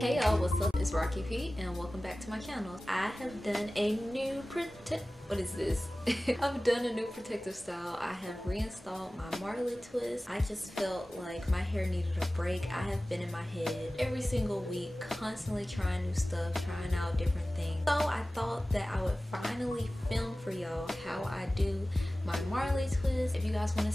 Hey y'all, what's up? It's Raque P and welcome back to my channel. I have done a new protect what is this? I've done a new protective style. I have reinstalled my Marley twist. I just felt like my hair needed a break. I have been in my head every single week, constantly trying new stuff, trying out different things. So I thought that I would finally film for y'all how I do my Marley twist. If you guys want to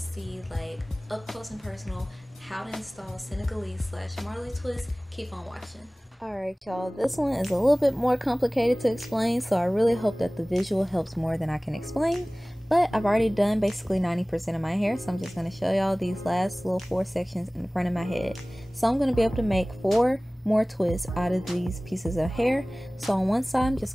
see like up close and personal how to install Senegalese slash Marley twist, keep on watching. Alright y'all, this one is a little bit more complicated to explain so I really hope that the visual helps more than I can explain. But I've already done basically 90% of my hair so I'm just going to show y'all these last little four sections in front of my head. So I'm going to be able to make four more twists out of these pieces of hair. So on one side I'm just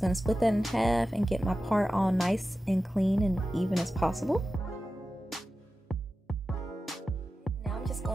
going to split that in half and get my part all nice and clean and even as possible.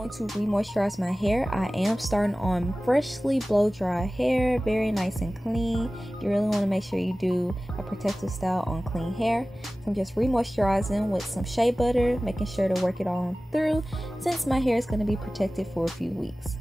Going to re-moisturize my hair. I am starting on freshly blow dry hair, very nice and clean. You really want to make sure you do a protective style on clean hair. So I'm just re-moisturizing with some shea butter, making sure to work it all through since my hair is going to be protected for a few weeks.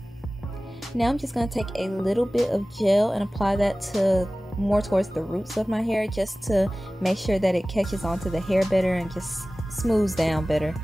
Now I'm just going to take a little bit of gel and apply that to more towards the roots of my hair just to make sure that it catches onto the hair better and just smooths down better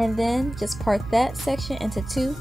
and then just part that section into two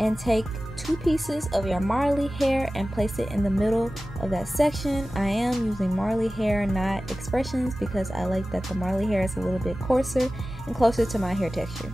and take two pieces of your Marley hair and place it in the middle of that section. I am using Marley hair, not expressions, because I like that the Marley hair is a little bit coarser and closer to my hair texture.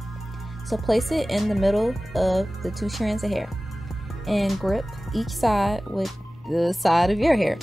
So place it in the middle of the two strands of hair and grip each side with the side of your hair.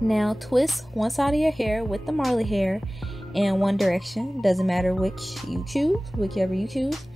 Now twist one side of your hair with the Marley hair in one direction. Doesn't matter which you choose whichever you choose.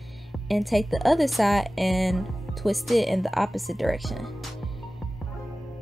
And take the other side and twist it in the opposite direction.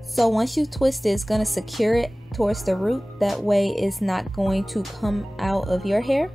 So once you twist it it's going to secure it towards the root. That way it's not going to come out of your hair.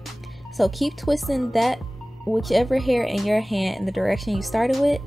So keep twisting that whichever hair in your hand in the direction you started with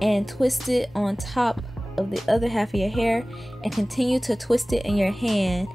and twist it on top of the other half of your hair and continue to twist it in your hand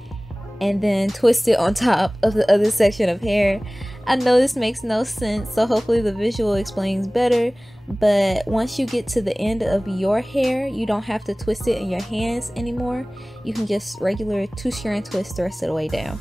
and then twist it on top of the other section of hair. I know this makes no sense, so hopefully the visual explains better. But once you get to the end of your hair, you don't have to twist it in your hands anymore. You can just regular two strand twist the rest of the way down.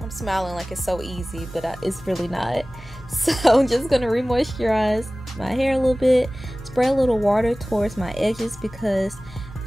I'm smiling like it's so easy, but it's really not. So I'm just gonna re-moisturize my hair a little bit, spray a little water towards my edges because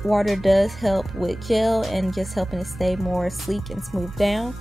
Water does help with gel and just helping it stay more sleek and smooth down.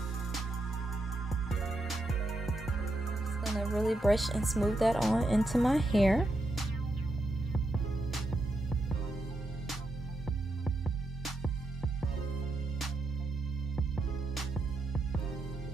I'm just gonna really brush and smooth that on into my hair.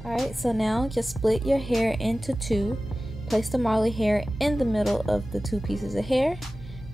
Alright, so now just split your hair into two. Place the Marley hair in the middle of the two pieces of hair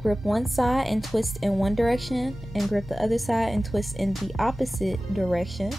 Grip one side and twist in one direction and grip the other side and twist in the opposite direction.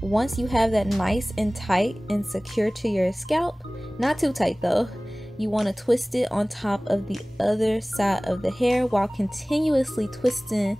Once you have that nice and tight and secure to your scalp, not too tight though, you want to twist it on top of the other side of the hair while continuously twisting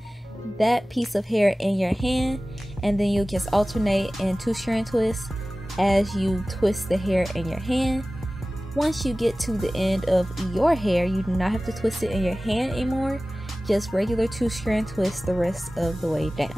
that piece of hair in your hand and then you'll just alternate and two strand twist as you twist the hair in your hand once you get to the end of your hair, you do not have to twist it in your hand anymore. Just regular two strand twist the rest of the way down.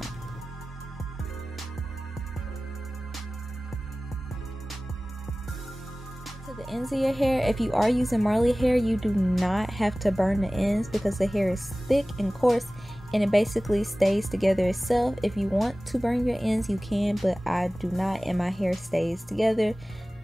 To the ends of your hair, if you are using Marley hair, you do not have to burn the ends because the hair is thick and coarse and it basically stays together itself. If you want to burn your ends, you can, but I do not and my hair stays together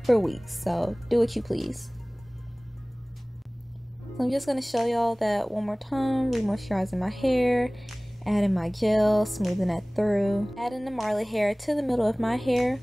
for weeks. So do what you please. So I'm just going to show y'all that one more time. Remoisturizing my hair, adding my gel, smoothing that through. Adding the Marley hair to the middle of my hair.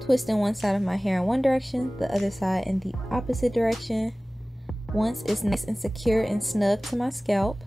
Twisting one side of my hair in one direction, the other side in the opposite direction. Once it's nice and secure and snug to my scalp,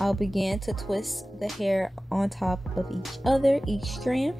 I'll begin to twist the hair on top of each other, each strand.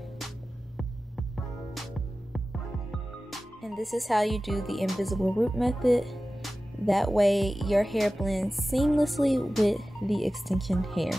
This is how you do the invisible root method. That way your hair blends seamlessly with the extension hair.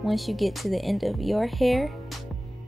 Once you get to the end of your hair,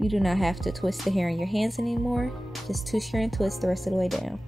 you do not have to twist the hair in your hands anymore. Just twist your and twist the rest of the way down.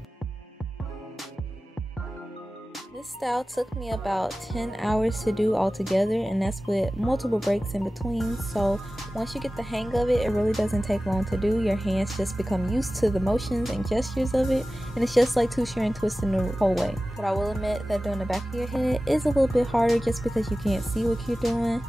This took me about 10 hours to do altogether and that's with multiple breaks in between. So once you get the hang of it, it really doesn't take long to do. Your hands just become used to the motions and gestures of it and it's just like two and twisting the whole way. But I will admit that doing the back of your head is a little bit harder just because you can't see what you're doing.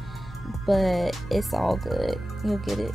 But it's all good. You'll get it.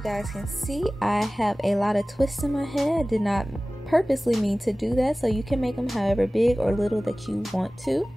You guys can see, I have a lot of twists in my head. I did not purposely mean to do that, so you can make them however big or little that you want to.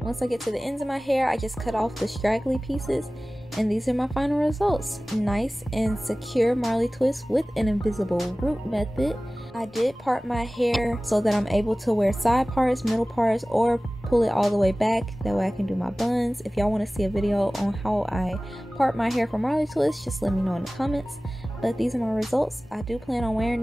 Once I get to the ends of my hair, I just cut off the straggly pieces and these are my final results. Nice and secure Marley twist with an invisible root method. I did part my hair so that I'm able to wear side parts, middle parts, or pull it all the way back. That way I can do my buns. If y'all want to see a video on how I part my hair for Marley twist, just let me know in the comments. But these are my results. I do plan on wearing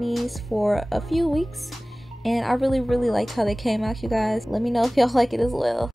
these for a few weeks. And I really, really liked how they came out, you guys. Let me know if y'all like it as well.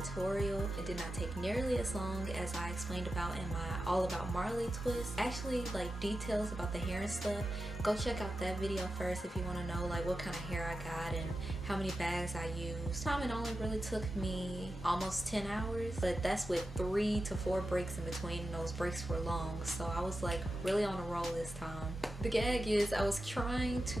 Tutorial. It did not take nearly as long as I explained about in my all about Marley twist. Actually like details about the hair and stuff, go check out that video first if you want to know like what kind of hair I got and how many bags I used. Time it only really took me almost 10 hours but that's with three to four breaks in between those breaks were long so I was like really on a roll this time. The gag is I was trying to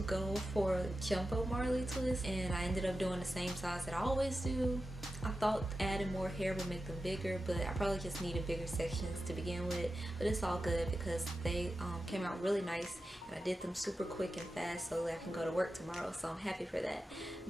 go for a jumbo Marley twist and I ended up doing the same size that I always do I thought adding more hair would make them bigger, but I probably just needed bigger sections to begin with. But it's all good because they um, came out really nice and I did them super quick and fast so that I can go to work tomorrow. So I'm happy for that.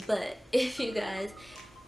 But if you guys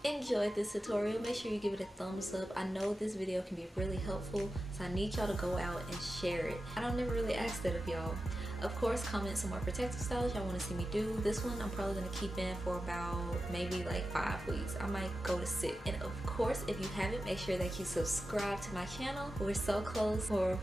enjoyed this tutorial make sure you give it a thumbs up i know this video can be really helpful so i need y'all to go out and share it i don't never really ask that of y'all of course, comment some more protective styles y'all want to see me do. This one I'm probably going to keep in for about maybe like five weeks. I might go to six. And of course, if you haven't, make sure that you subscribe to my channel. We're so close, or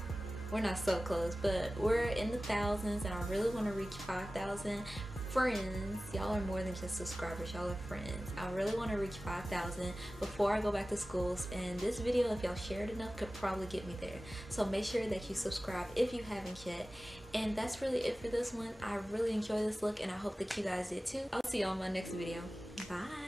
we're not so close, but we're in the thousands and I really want to reach 5,000 friends. Y'all are more than just subscribers y'all are friends. I really want to reach 5,000 before i go back to schools and this video if y'all shared enough could probably get me there. So make sure that you subscribe if you haven't yet. And that's really it for this one. I really enjoy this look and i hope that you guys did too. I'll see y'all on my next video. Bye